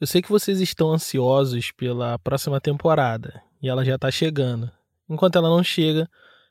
Eu sei que vocês estão ansiosos pela próxima temporada e ela já tá chegando. Enquanto ela não chega,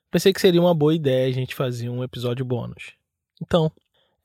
pensei que seria uma boa ideia a gente fazer um episódio bônus. Então,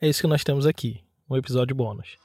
é isso que nós temos aqui, um episódio bônus.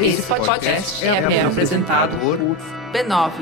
Esse podcast é, é apresentado por b9.com.br.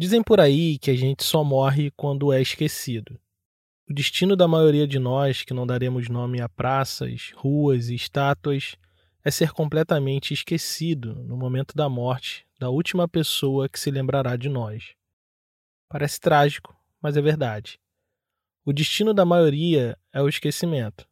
Dizem por aí que a gente só morre quando é esquecido. O destino da maioria de nós, que não daremos nome a praças, ruas e estátuas, é ser completamente esquecido no momento da morte da última pessoa que se lembrará de nós. Parece trágico, mas é verdade. O destino da maioria é o esquecimento.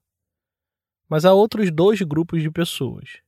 Mas há outros dois grupos de pessoas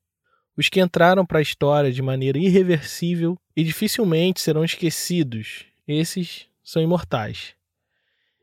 os que entraram para a história de maneira irreversível e dificilmente serão esquecidos, esses são imortais.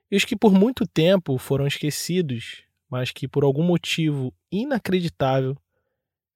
E os que por muito tempo foram esquecidos, mas que por algum motivo inacreditável,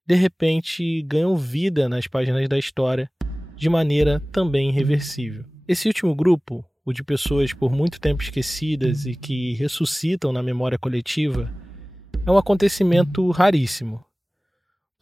de repente ganham vida nas páginas da história de maneira também irreversível. Esse último grupo, o de pessoas por muito tempo esquecidas e que ressuscitam na memória coletiva, é um acontecimento raríssimo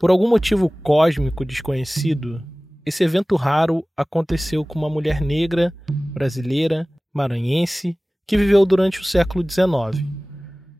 por algum motivo cósmico desconhecido, esse evento raro aconteceu com uma mulher negra, brasileira, maranhense, que viveu durante o século XIX.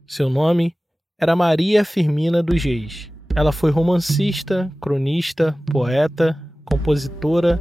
Seu nome era Maria Firmina dos Reis. Ela foi romancista, cronista, poeta, compositora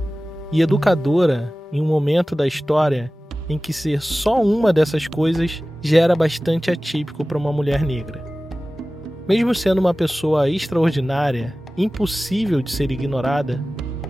e educadora em um momento da história em que ser só uma dessas coisas já era bastante atípico para uma mulher negra. Mesmo sendo uma pessoa extraordinária, impossível de ser ignorada,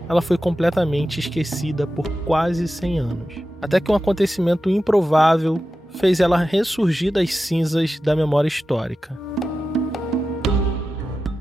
ela foi completamente esquecida por quase 100 anos. Até que um acontecimento improvável fez ela ressurgir das cinzas da memória histórica.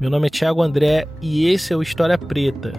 Meu nome é Thiago André e esse é o História Preta.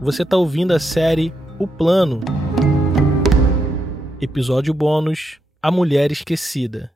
Você está ouvindo a série O Plano, episódio bônus A Mulher Esquecida.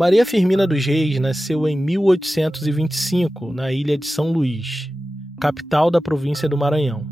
Maria Firmina dos Reis nasceu em 1825 na ilha de São Luís, capital da província do Maranhão.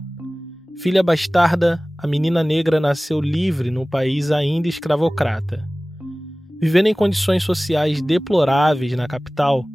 Filha bastarda, a menina negra nasceu livre num país ainda escravocrata. Vivendo em condições sociais deploráveis na capital,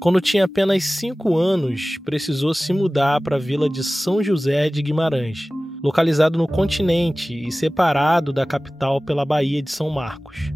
quando tinha apenas cinco anos, precisou se mudar para a vila de São José de Guimarães, localizado no continente e separado da capital pela Baía de São Marcos.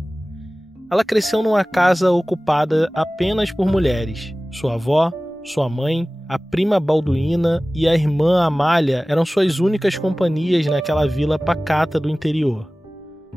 Ela cresceu numa casa ocupada apenas por mulheres. Sua avó, sua mãe, a prima Balduína e a irmã Amália eram suas únicas companhias naquela vila pacata do interior.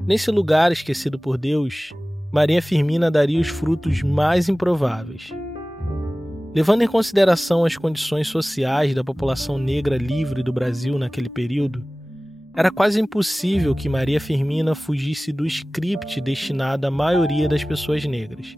Nesse lugar esquecido por Deus, Maria Firmina daria os frutos mais improváveis. Levando em consideração as condições sociais da população negra livre do Brasil naquele período, era quase impossível que Maria Firmina fugisse do script destinado à maioria das pessoas negras: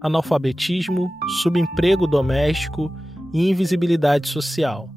analfabetismo, subemprego doméstico e invisibilidade social.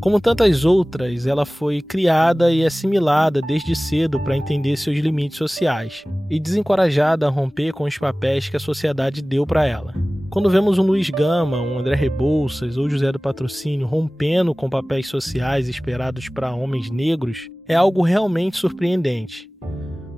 Como tantas outras, ela foi criada e assimilada desde cedo para entender seus limites sociais e desencorajada a romper com os papéis que a sociedade deu para ela. Quando vemos um Luiz Gama, um André Rebouças ou José do Patrocínio rompendo com papéis sociais esperados para homens negros, é algo realmente surpreendente.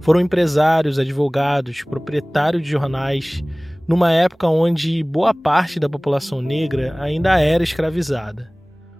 Foram empresários, advogados, proprietários de jornais, numa época onde boa parte da população negra ainda era escravizada.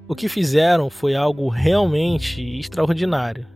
O que fizeram foi algo realmente extraordinário.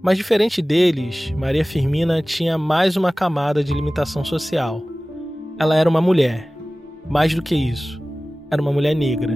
Mas diferente deles, Maria Firmina tinha mais uma camada de limitação social. Ela era uma mulher mais do que isso, era uma mulher negra.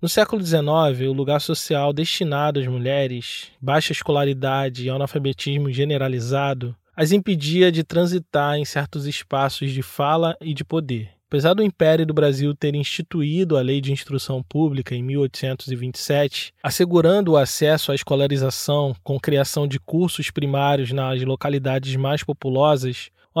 No século XIX, o lugar social destinado às mulheres, baixa escolaridade e analfabetismo generalizado, as impedia de transitar em certos espaços de fala e de poder. Apesar do Império do Brasil ter instituído a Lei de Instrução Pública em 1827, assegurando o acesso à escolarização com criação de cursos primários nas localidades mais populosas, o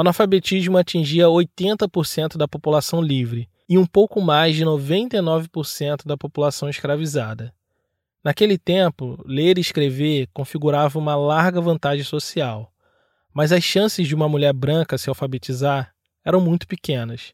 analfabetismo atingia 80% da população livre e um pouco mais de 99% da população escravizada. Naquele tempo, ler e escrever configurava uma larga vantagem social, mas as chances de uma mulher branca se alfabetizar eram muito pequenas,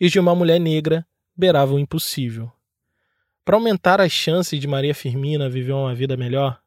e de uma mulher negra beiravam o impossível. Para aumentar as chances de Maria Firmina viver uma vida melhor,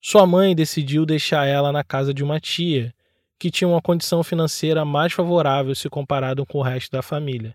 sua mãe decidiu deixar ela na casa de uma tia, que tinha uma condição financeira mais favorável se comparado com o resto da família.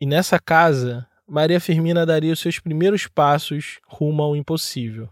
E nessa casa, Maria Firmina daria os seus primeiros passos rumo ao impossível.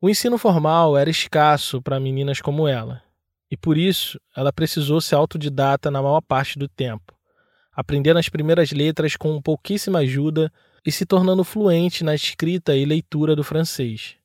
O ensino formal era escasso para meninas como ela, e por isso ela precisou ser autodidata na maior parte do tempo, aprendendo as primeiras letras com pouquíssima ajuda e se tornando fluente na escrita e leitura do francês.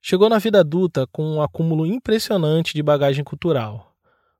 Chegou na vida adulta com um acúmulo impressionante de bagagem cultural.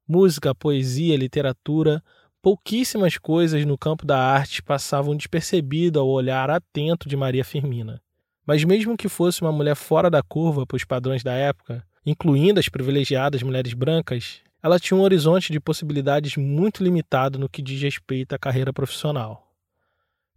Música, poesia, literatura, pouquíssimas coisas no campo da arte passavam despercebido ao olhar atento de Maria Firmina. Mas mesmo que fosse uma mulher fora da curva para os padrões da época, incluindo as privilegiadas mulheres brancas, ela tinha um horizonte de possibilidades muito limitado no que diz respeito à carreira profissional.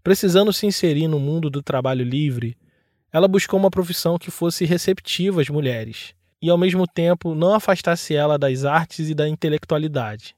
Precisando se inserir no mundo do trabalho livre, ela buscou uma profissão que fosse receptiva às mulheres e, ao mesmo tempo, não afastasse ela das artes e da intelectualidade.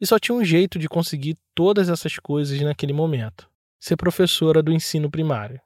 E só tinha um jeito de conseguir todas essas coisas naquele momento: ser professora do ensino primário.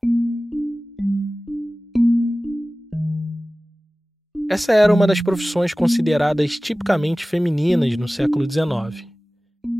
Essa era uma das profissões consideradas tipicamente femininas no século XIX.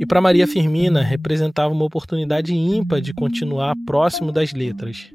E para Maria Firmina representava uma oportunidade ímpar de continuar próximo das letras.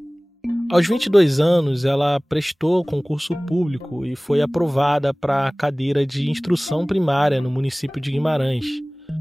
Aos 22 anos, ela prestou concurso público e foi aprovada para a cadeira de instrução primária no município de Guimarães,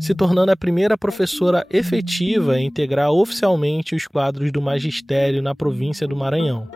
se tornando a primeira professora efetiva a integrar oficialmente os quadros do magistério na província do Maranhão.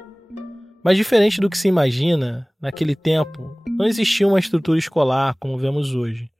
Mas diferente do que se imagina, naquele tempo não existia uma estrutura escolar como vemos hoje.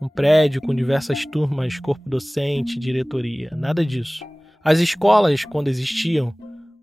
Um prédio com diversas turmas, corpo docente, diretoria, nada disso. As escolas, quando existiam,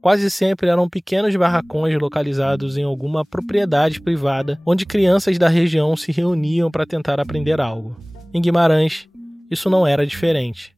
quase sempre eram pequenos barracões localizados em alguma propriedade privada, onde crianças da região se reuniam para tentar aprender algo. Em Guimarães, isso não era diferente.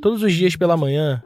Todos os dias pela manhã,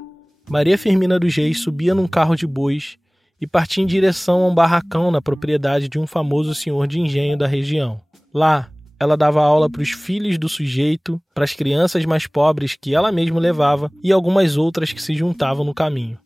Maria Firmina dos Reis subia num carro de bois e partia em direção a um barracão na propriedade de um famoso senhor de engenho da região. Lá, ela dava aula para os filhos do sujeito, para as crianças mais pobres que ela mesma levava e algumas outras que se juntavam no caminho.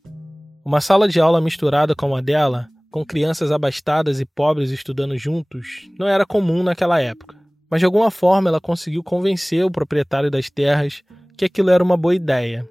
Uma sala de aula misturada com a dela, com crianças abastadas e pobres estudando juntos, não era comum naquela época. Mas de alguma forma ela conseguiu convencer o proprietário das terras que aquilo era uma boa ideia.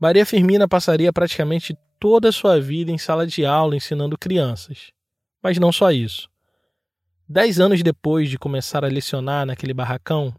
Maria Firmina passaria praticamente toda a sua vida em sala de aula ensinando crianças. Mas não só isso. Dez anos depois de começar a lecionar naquele barracão,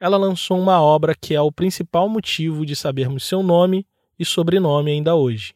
ela lançou uma obra que é o principal motivo de sabermos seu nome e sobrenome ainda hoje.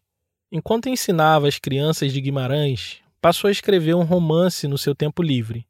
Enquanto ensinava as crianças de Guimarães, passou a escrever um romance no seu tempo livre.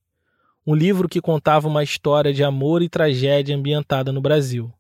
Um livro que contava uma história de amor e tragédia ambientada no Brasil,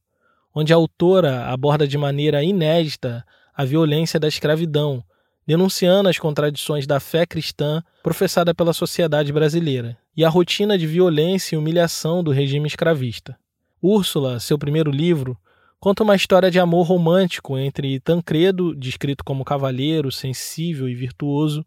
onde a autora aborda de maneira inédita a violência da escravidão, denunciando as contradições da fé cristã professada pela sociedade brasileira e a rotina de violência e humilhação do regime escravista. Úrsula, seu primeiro livro, conta uma história de amor romântico entre Tancredo, descrito como cavalheiro, sensível e virtuoso,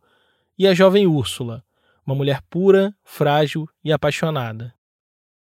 e a jovem Úrsula, uma mulher pura, frágil e apaixonada.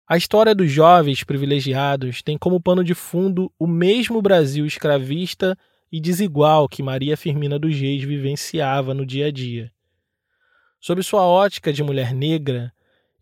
A história dos jovens privilegiados tem como pano de fundo o mesmo Brasil escravista e desigual que Maria Firmina dos Reis vivenciava no dia a dia. Sob sua ótica de mulher negra,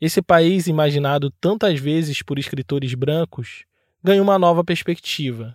esse país imaginado tantas vezes por escritores brancos ganha uma nova perspectiva.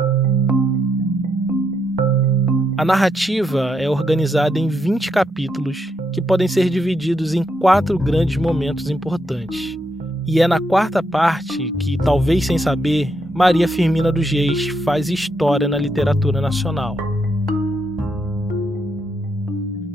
A narrativa é organizada em 20 capítulos que podem ser divididos em quatro grandes momentos importantes. E é na quarta parte que, talvez sem saber, Maria Firmina dos Reis faz história na literatura nacional.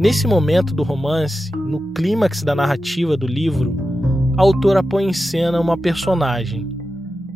Nesse momento do romance, no clímax da narrativa do livro, a autora põe em cena uma personagem,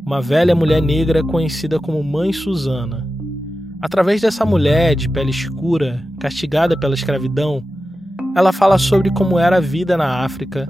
uma velha mulher negra conhecida como Mãe Susana. Através dessa mulher de pele escura, castigada pela escravidão, ela fala sobre como era a vida na África,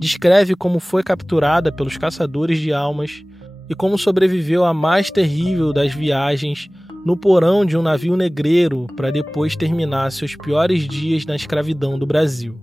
descreve como foi capturada pelos caçadores de almas e como sobreviveu à mais terrível das viagens no porão de um navio negreiro para depois terminar seus piores dias na escravidão do Brasil.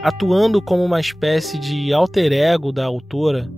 Atuando como uma espécie de alter ego da autora,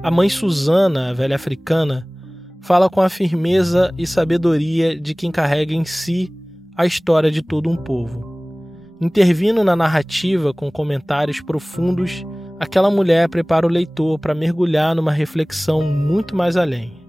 a mãe Susana, a velha africana, fala com a firmeza e sabedoria de quem carrega em si a história de todo um povo. Intervindo na narrativa com comentários profundos, aquela mulher prepara o leitor para mergulhar numa reflexão muito mais além.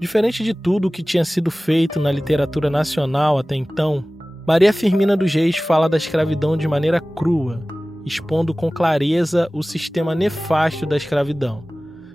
Diferente de tudo o que tinha sido feito na literatura nacional até então, Maria Firmina dos Reis fala da escravidão de maneira crua, expondo com clareza o sistema nefasto da escravidão,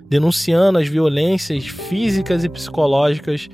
denunciando as violências físicas e psicológicas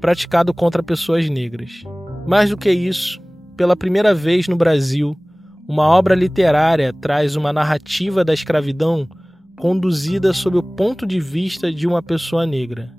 praticado contra pessoas negras. Mais do que isso, pela primeira vez no Brasil, uma obra literária traz uma narrativa da escravidão conduzida sob o ponto de vista de uma pessoa negra.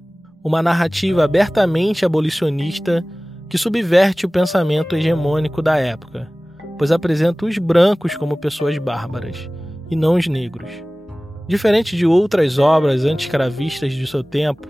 Uma narrativa abertamente abolicionista que subverte o pensamento hegemônico da época, pois apresenta os brancos como pessoas bárbaras e não os negros. Diferente de outras obras anti-escravistas de seu tempo,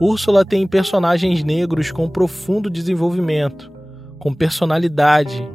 Úrsula tem personagens negros com profundo desenvolvimento, com personalidade,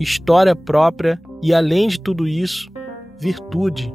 história própria e, além de tudo isso, virtude.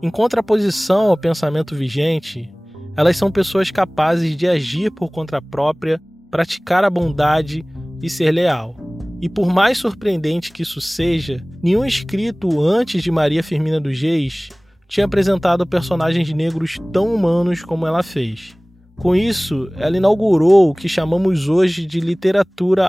Em contraposição ao pensamento vigente, elas são pessoas capazes de agir por conta própria, praticar a bondade e ser leal. E por mais surpreendente que isso seja, nenhum escrito antes de Maria Firmina dos Reis tinha apresentado personagens negros tão humanos como ela fez. Com isso, ela inaugurou o que chamamos hoje de literatura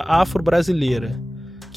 afro-brasileira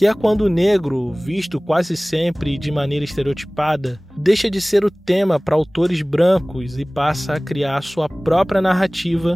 que é quando o negro, visto quase sempre de maneira estereotipada, deixa de ser o tema para autores brancos e passa a criar sua própria narrativa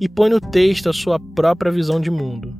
e põe no texto a sua própria visão de mundo.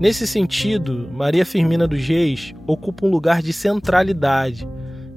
Nesse sentido, Maria Firmina dos Reis ocupa um lugar de centralidade,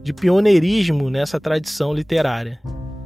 de pioneirismo nessa tradição literária.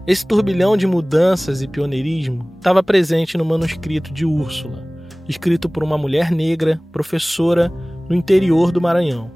Esse turbilhão de mudanças e pioneirismo estava presente no manuscrito de Úrsula, escrito por uma mulher negra, professora, no interior do Maranhão.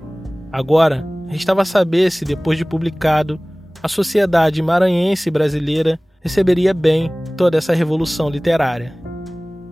Agora, restava saber se, depois de publicado, a sociedade maranhense brasileira receberia bem toda essa revolução literária.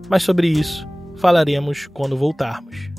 Mas sobre isso falaremos quando voltarmos.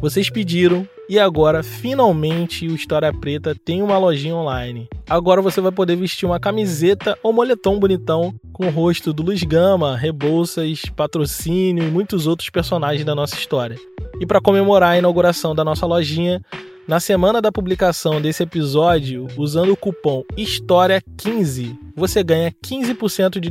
Vocês pediram e agora finalmente o História Preta tem uma lojinha online. Agora você vai poder vestir uma camiseta ou moletom bonitão com o rosto do Luiz Gama, Rebouças, Patrocínio e muitos outros personagens da nossa história. E para comemorar a inauguração da nossa lojinha, na semana da publicação desse episódio, usando o cupom HISTORIA15, você ganha 15% de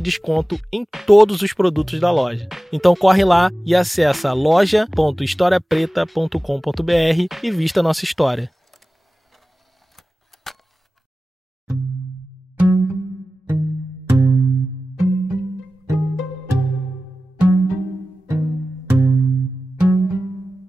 desconto em todos os produtos da loja. Então corre lá e acessa loja.historiapreta.com.br e vista a nossa história.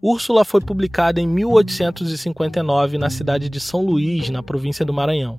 Úrsula foi publicada em 1859 na cidade de São Luís, na província do Maranhão.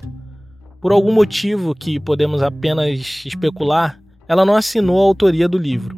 Por algum motivo que podemos apenas especular, ela não assinou a autoria do livro.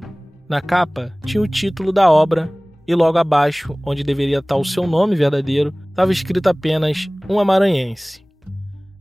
Na capa tinha o título da obra e logo abaixo, onde deveria estar o seu nome verdadeiro, estava escrito apenas um amaranhense.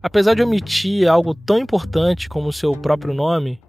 Apesar de omitir algo tão importante como seu próprio nome,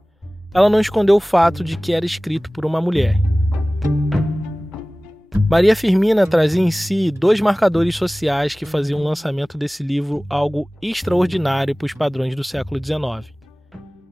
ela não escondeu o fato de que era escrito por uma mulher. Maria Firmina trazia em si dois marcadores sociais que faziam o lançamento desse livro algo extraordinário para os padrões do século XIX.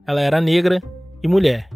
Ela era negra e mulher.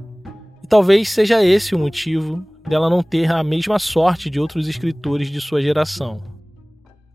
E talvez seja esse o motivo dela não ter a mesma sorte de outros escritores de sua geração.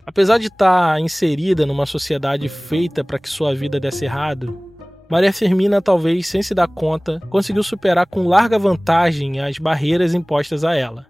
Apesar de estar inserida numa sociedade feita para que sua vida desse errado, Maria Firmina, talvez sem se dar conta, conseguiu superar com larga vantagem as barreiras impostas a ela.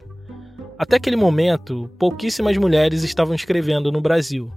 Até aquele momento, pouquíssimas mulheres estavam escrevendo no Brasil.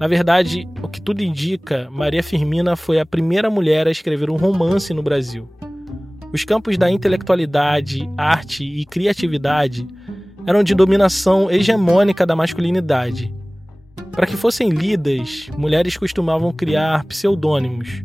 Na verdade, o que tudo indica, Maria Firmina foi a primeira mulher a escrever um romance no Brasil. Os campos da intelectualidade, arte e criatividade eram de dominação hegemônica da masculinidade. Para que fossem lidas, mulheres costumavam criar pseudônimos,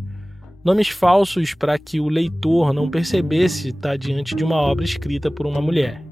nomes falsos para que o leitor não percebesse estar diante de uma obra escrita por uma mulher.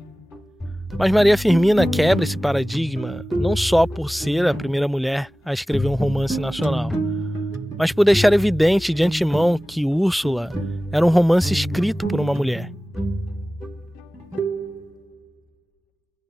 Mas Maria Firmina quebra esse paradigma não só por ser a primeira mulher a escrever um romance nacional, mas por deixar evidente de antemão que Úrsula era um romance escrito por uma mulher.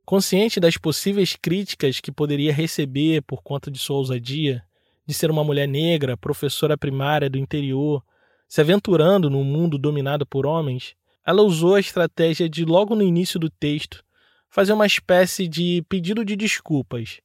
Consciente das possíveis críticas que poderia receber por conta de sua ousadia, de ser uma mulher negra, professora primária do interior, se aventurando num mundo dominado por homens, ela usou a estratégia de, logo no início do texto, fazer uma espécie de pedido de desculpas,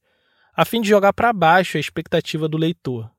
a fim de jogar para baixo a expectativa do leitor.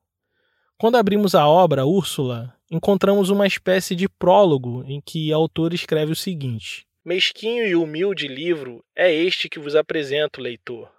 Quando abrimos a obra Úrsula, encontramos uma espécie de prólogo em que a autora escreve o seguinte: Mesquinho e humilde livro é este que vos apresento, leitor.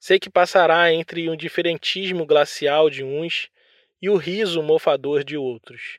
Sei que passará entre um diferentismo glacial de uns e o riso mofador de outros.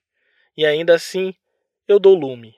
E ainda assim, eu dou lume.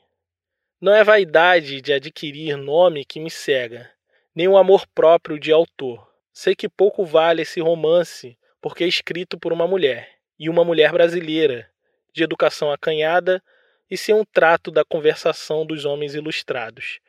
Não é vaidade de adquirir nome que me cega, nem o amor próprio de autor. Sei que pouco vale esse romance porque é escrito por uma mulher, e uma mulher brasileira, de educação acanhada e sem um trato da conversação dos homens ilustrados,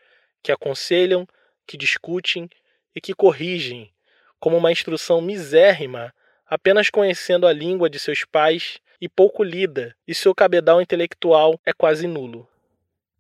que aconselham, que discutem e que corrigem, como uma instrução misérrima, apenas conhecendo a língua de seus pais e pouco lida, e seu cabedal intelectual é quase nulo.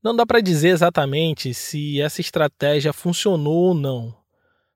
Não dá para dizer exatamente se essa estratégia funcionou ou não,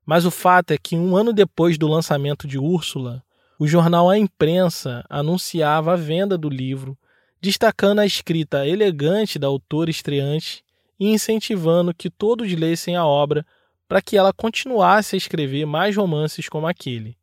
mas o fato é que um ano depois do lançamento de Úrsula, o jornal A Imprensa anunciava a venda do livro, destacando a escrita elegante da autora estreante e incentivando que todos lessem a obra para que ela continuasse a escrever mais romances como aquele.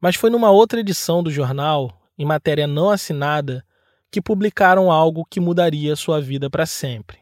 Mas foi numa outra edição do jornal, em matéria não assinada, que publicaram algo que mudaria sua vida para sempre.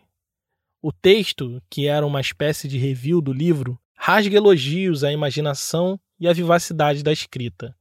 O texto, que era uma espécie de review do livro, rasga elogios à imaginação e à vivacidade da escrita.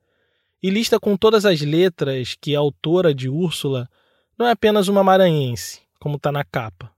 E lista com todas as letras que a autora de Úrsula não é apenas uma maranhense, como está na capa.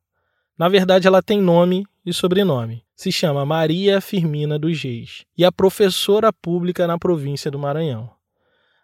Na verdade, ela tem nome e sobrenome. Se chama Maria Firmina dos Reis e é professora pública na província do Maranhão.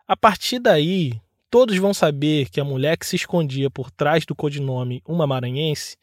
A partir daí, todos vão saber que a mulher que se escondia por trás do codinome Uma Maranhense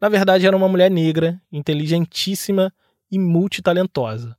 na verdade, era uma mulher negra, inteligentíssima e multitalentosa.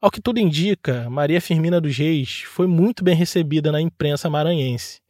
Ao que tudo indica, Maria Firmina dos Reis foi muito bem recebida na imprensa maranhense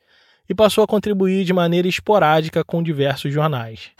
e passou a contribuir de maneira esporádica com diversos jornais.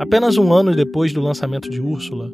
Apenas um ano depois do lançamento de Úrsula,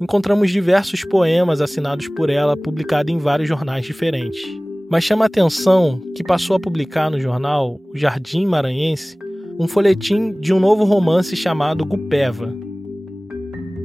encontramos diversos poemas assinados por ela publicados em vários jornais diferentes. Mas chama a atenção que passou a publicar no jornal O Jardim Maranhense um folhetim de um novo romance chamado Gupeva.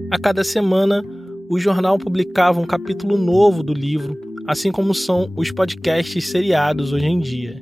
A cada semana, o jornal publicava um capítulo novo do livro, assim como são os podcasts seriados hoje em dia.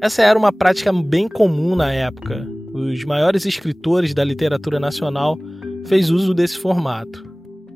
Essa era uma prática bem comum na época. Os maiores escritores da literatura nacional fez uso desse formato.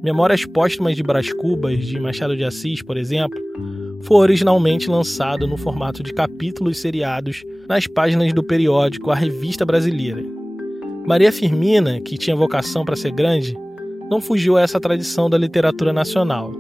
Memórias Póstumas de Brás Cubas, de Machado de Assis, por exemplo, foi originalmente lançado no formato de capítulos seriados nas páginas do periódico A Revista Brasileira. Maria Firmina, que tinha vocação para ser grande, não fugiu a essa tradição da literatura nacional.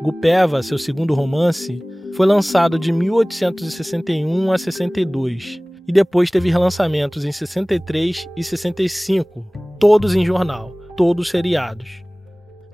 Gupeva, seu segundo romance, foi lançado de 1861 a 62 e depois teve relançamentos em 63 e 65, todos em jornal, todos seriados.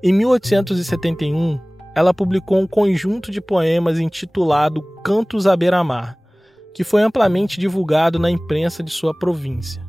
Em 1871, ela publicou um conjunto de poemas intitulado Cantos à Beira-Mar, que foi amplamente divulgado na imprensa de sua província.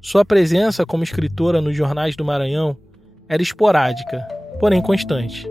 Sua presença como escritora nos jornais do Maranhão era esporádica, porém constante.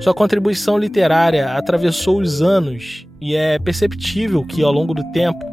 Sua contribuição literária atravessou os anos e é perceptível que, ao longo do tempo,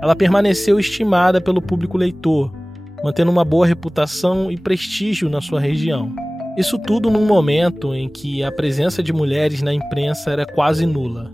ela permaneceu estimada pelo público leitor, mantendo uma boa reputação e prestígio na sua região. Isso tudo num momento em que a presença de mulheres na imprensa era quase nula.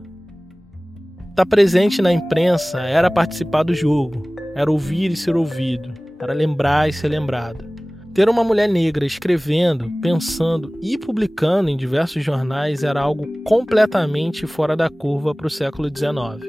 Estar presente na imprensa era participar do jogo, era ouvir e ser ouvido, era lembrar e ser lembrado. Ter uma mulher negra escrevendo, pensando e publicando em diversos jornais era algo completamente fora da curva para o século XIX.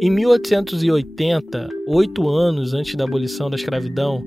Em 1880, oito anos antes da abolição da escravidão,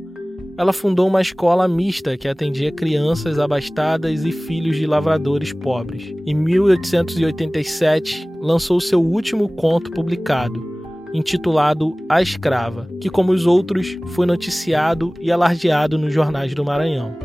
ela fundou uma escola mista que atendia crianças abastadas e filhos de lavradores pobres. Em 1887, lançou seu último conto publicado, intitulado A Escrava, que, como os outros, foi noticiado e alardeado nos jornais do Maranhão.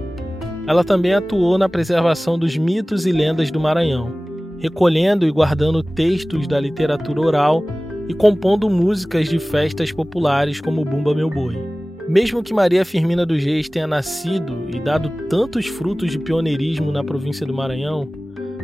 Ela também atuou na preservação dos mitos e lendas do Maranhão, recolhendo e guardando textos da literatura oral e compondo músicas de festas populares como Bumba Meu Boi. Mesmo que Maria Firmina dos Reis tenha nascido e dado tantos frutos de pioneirismo na província do Maranhão,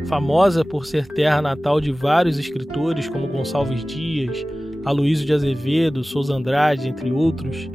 famosa por ser terra natal de vários escritores como Gonçalves Dias, Aloysio de Azevedo, Souza Andrade, entre outros,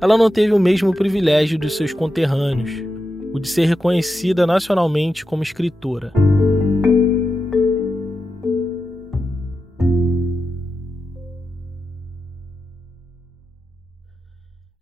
ela não teve o mesmo privilégio dos seus conterrâneos, o de ser reconhecida nacionalmente como escritora.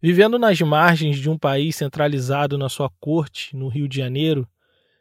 Vivendo nas margens de um país centralizado na sua corte, no Rio de Janeiro,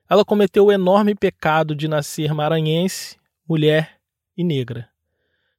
ela cometeu o enorme pecado de nascer maranhense, mulher e negra.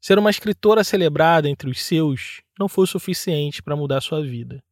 Ser uma escritora celebrada entre os seus não foi suficiente para mudar sua vida.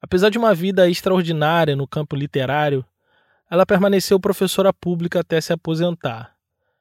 Apesar de uma vida extraordinária no campo literário, ela permaneceu professora pública até se aposentar.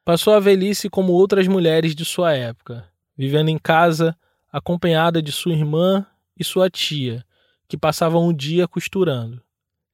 Passou a velhice como outras mulheres de sua época, vivendo em casa, acompanhada de sua irmã e sua tia, que passavam um dia costurando.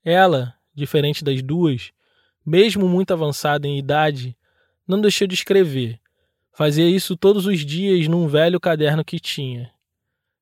Ela, diferente das duas, mesmo muito avançada em idade, não deixou de escrever. Fazia isso todos os dias num velho caderno que tinha.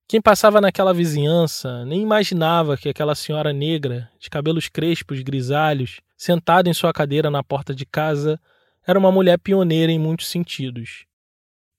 Quem passava naquela vizinhança nem imaginava que aquela senhora negra, de cabelos crespos grisalhos, sentada em sua cadeira na porta de casa, era uma mulher pioneira em muitos sentidos.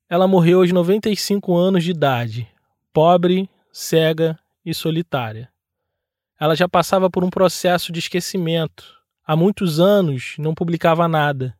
Ela morreu aos 95 anos de idade, pobre, cega e solitária. Ela já passava por um processo de esquecimento. Há muitos anos não publicava nada.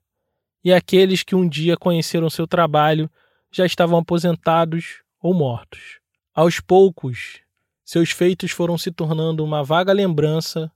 E aqueles que um dia conheceram seu trabalho já estavam aposentados ou mortos. Aos poucos, seus feitos foram se tornando uma vaga lembrança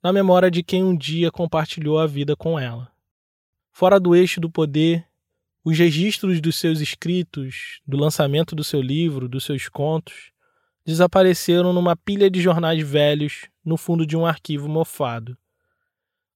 na memória de quem um dia compartilhou a vida com ela. Fora do eixo do poder, os registros dos seus escritos, do lançamento do seu livro, dos seus contos, desapareceram numa pilha de jornais velhos no fundo de um arquivo mofado.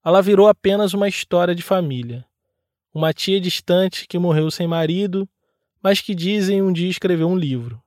Ela virou apenas uma história de família. Uma tia distante que morreu sem marido, mas que dizem um dia escreveu um livro.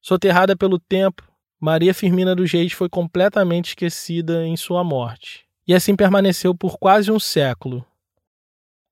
Soterrada pelo tempo, Maria Firmina dos Reis foi completamente esquecida em sua morte, e assim permaneceu por quase um século,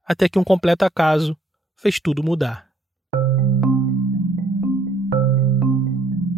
até que um completo acaso fez tudo mudar.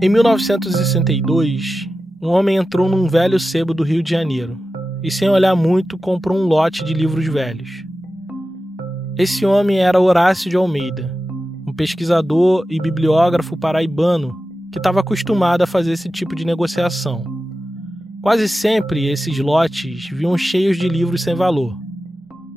Em 1962, um homem entrou num velho sebo do Rio de Janeiro e, sem olhar muito, comprou um lote de livros velhos. Esse homem era Horácio de Almeida, um pesquisador e bibliógrafo paraibano que estava acostumado a fazer esse tipo de negociação. Quase sempre esses lotes vinham cheios de livros sem valor,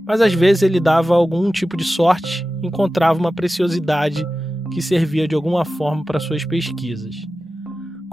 mas às vezes ele dava algum tipo de sorte e encontrava uma preciosidade que servia de alguma forma para suas pesquisas.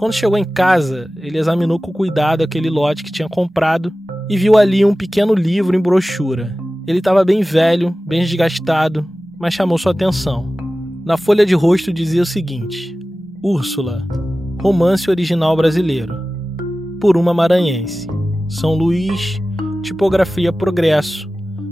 Quando chegou em casa, ele examinou com cuidado aquele lote que tinha comprado e viu ali um pequeno livro em brochura. Ele estava bem velho, bem desgastado, mas chamou sua atenção. Na folha de rosto dizia o seguinte: Úrsula, romance original brasileiro, por uma maranhense. São Luís, tipografia Progresso,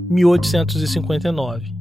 1859.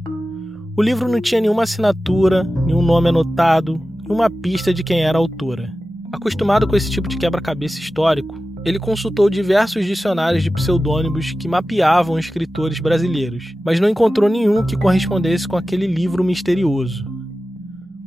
O livro não tinha nenhuma assinatura, nenhum nome anotado, nenhuma pista de quem era a autora. Acostumado com esse tipo de quebra-cabeça histórico, ele consultou diversos dicionários de pseudônimos que mapeavam escritores brasileiros, mas não encontrou nenhum que correspondesse com aquele livro misterioso.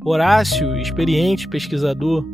Horácio, experiente pesquisador,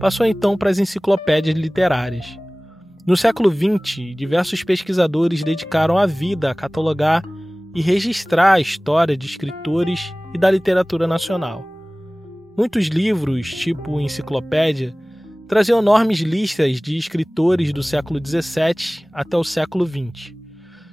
passou então para as enciclopédias literárias. No século XX, diversos pesquisadores dedicaram a vida a catalogar e registrar a história de escritores e da literatura nacional. Muitos livros, tipo enciclopédia, traziam enormes listas de escritores do século XVII até o século XX.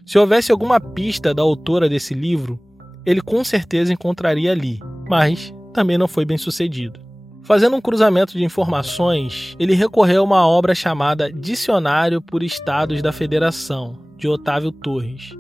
Se houvesse alguma pista da autora desse livro, ele com certeza encontraria ali, mas também não foi bem sucedido. Fazendo um cruzamento de informações, ele recorreu a uma obra chamada Dicionário por Estados da Federação, de Otávio Torres.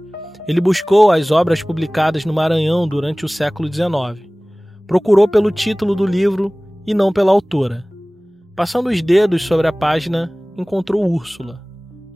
Ele buscou as obras publicadas no Maranhão durante o século XIX. Procurou pelo título do livro e não pela autora. Passando os dedos sobre a página, encontrou Úrsula,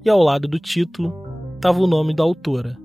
e ao lado do título estava o nome da autora,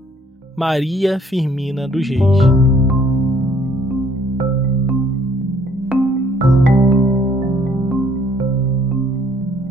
Maria Firmina dos Reis.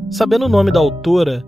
Sabendo o nome da autora,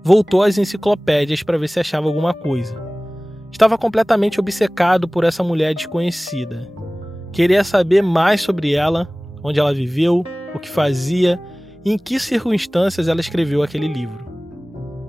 voltou às enciclopédias para ver se achava alguma coisa. Estava completamente obcecado por essa mulher desconhecida. Queria saber mais sobre ela, onde ela viveu, o que fazia em que circunstâncias ela escreveu aquele livro.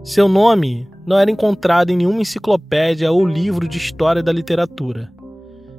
Seu nome não era encontrada em nenhuma enciclopédia ou livro de história da literatura.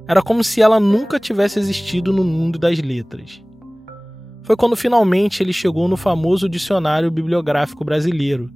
Era como se ela nunca tivesse existido no mundo das letras. Foi quando finalmente ele chegou no famoso Dicionário Bibliográfico Brasileiro,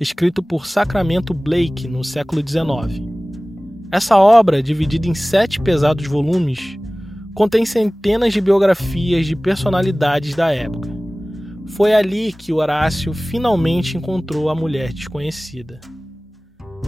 escrito por Sacramento Blake no século XIX. Essa obra, dividida em sete pesados volumes, contém centenas de biografias de personalidades da época. Foi ali que Horácio finalmente encontrou a mulher desconhecida.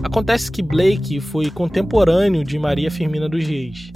Acontece que Blake foi contemporâneo de Maria Firmina dos Reis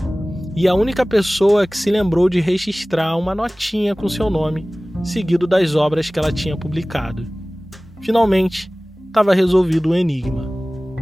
e a única pessoa que se lembrou de registrar uma notinha com seu nome, seguido das obras que ela tinha publicado. Finalmente, estava resolvido o enigma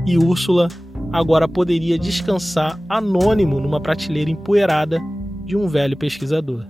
e Úrsula agora poderia descansar anônimo numa prateleira empoeirada de um velho pesquisador.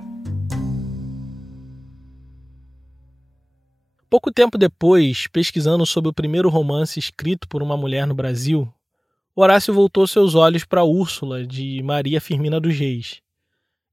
Pouco tempo depois, pesquisando sobre o primeiro romance escrito por uma mulher no Brasil, Horácio voltou seus olhos para Úrsula, de Maria Firmina dos Reis.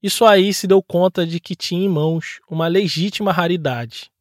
E só aí se deu conta de que tinha em mãos uma legítima raridade.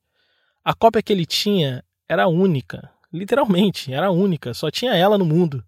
A cópia que ele tinha era única, literalmente, era única, só tinha ela no mundo,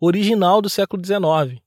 original do século XIX.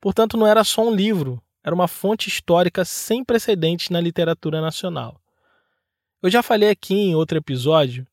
Portanto, não era só um livro, era uma fonte histórica sem precedentes na literatura nacional. Eu já falei aqui em outro episódio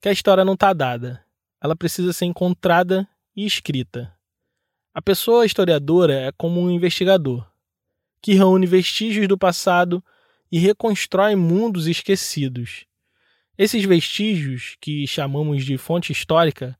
que a história não está dada. Ela precisa ser encontrada e escrita. A pessoa historiadora é como um investigador, que reúne vestígios do passado e reconstrói mundos esquecidos. Esses vestígios, que chamamos de fonte histórica,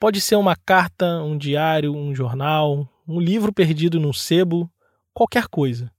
pode ser uma carta, um diário, um jornal, um livro perdido num sebo, qualquer coisa.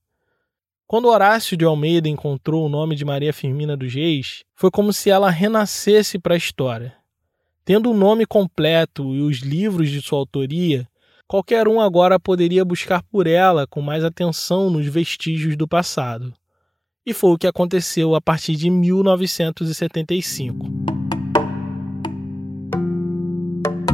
Quando Horácio de Almeida encontrou o nome de Maria Firmina dos Reis, foi como se ela renascesse para a história. Tendo o nome completo e os livros de sua autoria, qualquer um agora poderia buscar por ela com mais atenção nos vestígios do passado. E foi o que aconteceu a partir de 1975.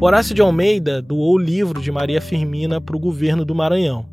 Horácio de Almeida doou o livro de Maria Firmina para o governo do Maranhão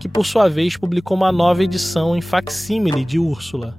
que por sua vez publicou uma nova edição em facsímile de Úrsula.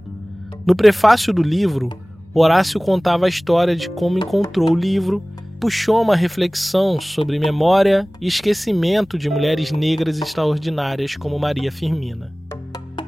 No prefácio do livro, Horácio contava a história de como encontrou o livro, puxou uma reflexão sobre memória e esquecimento de mulheres negras extraordinárias como Maria Firmina.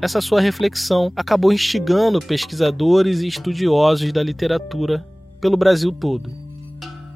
Essa sua reflexão acabou instigando pesquisadores e estudiosos da literatura pelo Brasil todo.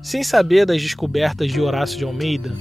Sem saber das descobertas de Horácio de Almeida,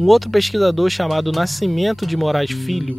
um outro pesquisador chamado Nascimento de Moraes Filho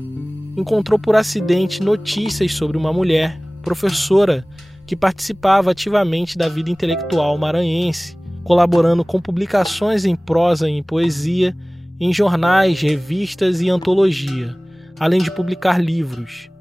encontrou por acidente notícias sobre uma mulher, professora, que participava ativamente da vida intelectual maranhense, colaborando com publicações em prosa e em poesia, em jornais, revistas e antologia, além de publicar livros.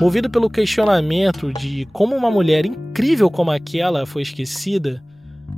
Movido pelo questionamento de como uma mulher incrível como aquela foi esquecida,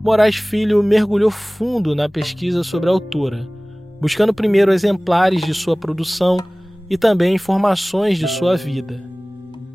Moraes Filho mergulhou fundo na pesquisa sobre a autora buscando primeiro exemplares de sua produção e também informações de sua vida.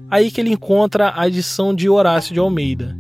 Aí que ele encontra a edição de Horácio de Almeida,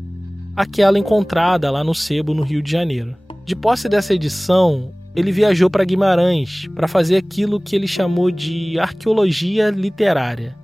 aquela encontrada lá no Sebo, no Rio de Janeiro. De posse dessa edição, ele viajou para Guimarães para fazer aquilo que ele chamou de arqueologia literária.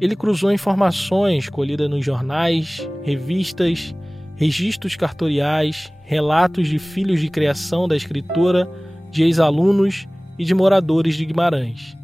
Ele cruzou informações colhidas nos jornais, revistas, registros cartoriais, relatos de filhos de criação da escritora de ex-alunos e de moradores de Guimarães,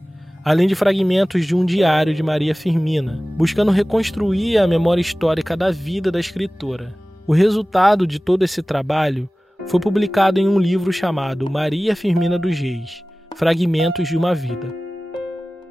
além de fragmentos de um diário de Maria Firmina, buscando reconstruir a memória histórica da vida da escritora. O resultado de todo esse trabalho foi publicado em um livro chamado Maria Firmina dos Reis Fragmentos de uma Vida.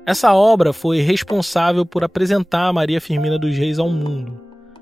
Essa obra foi responsável por apresentar Maria Firmina dos Reis ao mundo,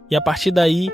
e a partir daí,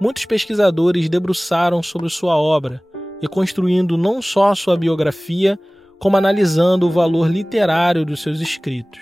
muitos pesquisadores debruçaram sobre sua obra reconstruindo não só sua biografia, como analisando o valor literário dos seus escritos.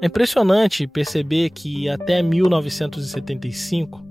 É impressionante perceber que até 1975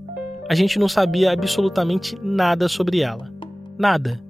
a gente não sabia absolutamente nada sobre ela. Nada.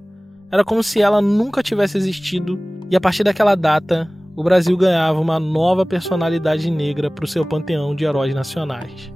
Era como se ela nunca tivesse existido e a partir daquela data o Brasil ganhava uma nova personalidade negra para o seu panteão de heróis nacionais.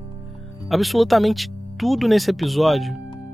Absolutamente tudo nesse episódio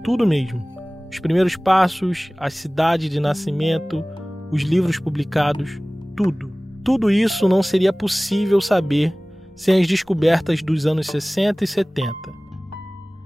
tudo mesmo. Os primeiros passos, a cidade de nascimento, os livros publicados, tudo. Tudo isso não seria possível saber sem as descobertas dos anos 60 e 70.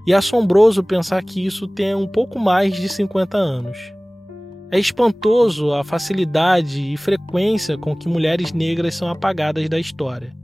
E é assombroso pensar que isso tem um pouco mais de 50 anos. É espantoso a facilidade e frequência com que mulheres negras são apagadas da história.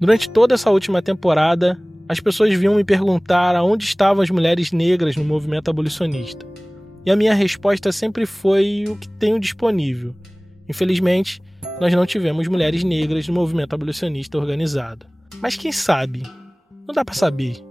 Durante toda essa última temporada, as pessoas vinham me perguntar aonde estavam as mulheres negras no movimento abolicionista. E a minha resposta sempre foi o que tenho disponível. Infelizmente, nós não tivemos mulheres negras no movimento abolicionista organizado. Mas quem sabe? Não dá para saber.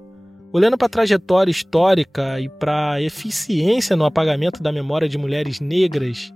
Olhando para a trajetória histórica e para a eficiência no apagamento da memória de mulheres negras,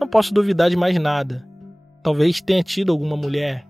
não posso duvidar de mais nada. Talvez tenha tido alguma mulher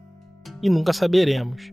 e nunca saberemos.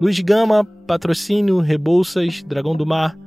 Luz Gama, Patrocínio, Rebouças, Dragão do Mar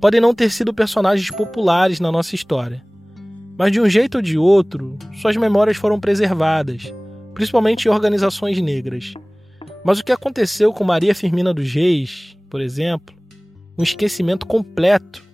podem não ter sido personagens populares na nossa história, mas de um jeito ou de outro, suas memórias foram preservadas, principalmente em organizações negras. Mas o que aconteceu com Maria Firmina dos Reis, por exemplo, um esquecimento completo,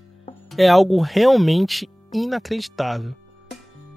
é algo realmente inacreditável.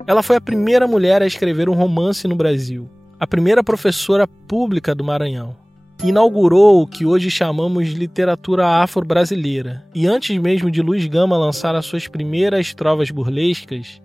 Ela foi a primeira mulher a escrever um romance no Brasil, a primeira professora pública do Maranhão. Inaugurou o que hoje chamamos de literatura afro-brasileira, e antes mesmo de Luiz Gama lançar as suas primeiras trovas burlescas,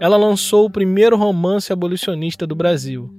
ela lançou o primeiro romance abolicionista do Brasil.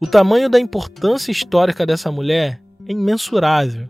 O tamanho da importância histórica dessa mulher é imensurável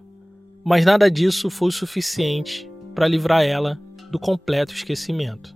mas nada disso foi suficiente para livrar ela do completo esquecimento.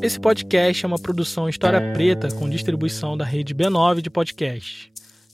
Esse podcast é uma produção História Preta com distribuição da rede B9 de podcasts.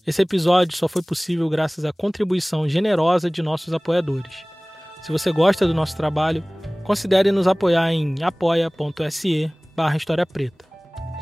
Esse episódio só foi possível graças à contribuição generosa de nossos apoiadores. Se você gosta do nosso trabalho, considere nos apoiar em apoia.se barra História Preta.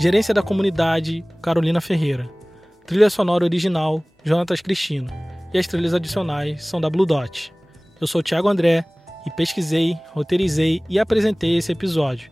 Gerência da Comunidade, Carolina Ferreira. Trilha sonora original, Jonatas Cristino. E as trilhas adicionais são da Blue Dot. Eu sou Thiago André e pesquisei, roteirizei e apresentei esse episódio.